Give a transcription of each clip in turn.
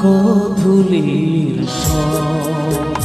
গোধূলির সর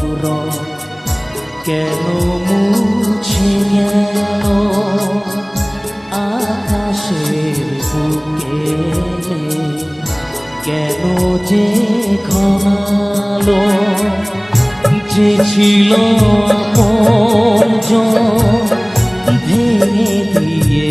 কেন মুছে গেল আকাশের বুকে কেন যে ঘনালো যে ছিল ভেঙে দিয়ে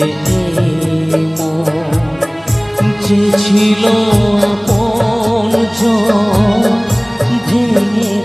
যে ছিল ভেঙে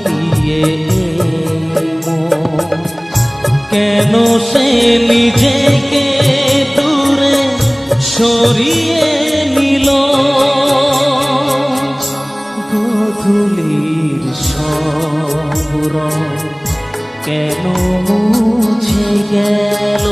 দিয়ে কেন সে নিজেকে দূরে সরিয়ে নিল? গধূলির সবর কেন মুছে গেল?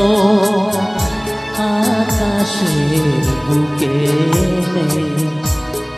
আকাশের বুকে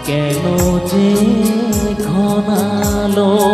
কেন যে Oh.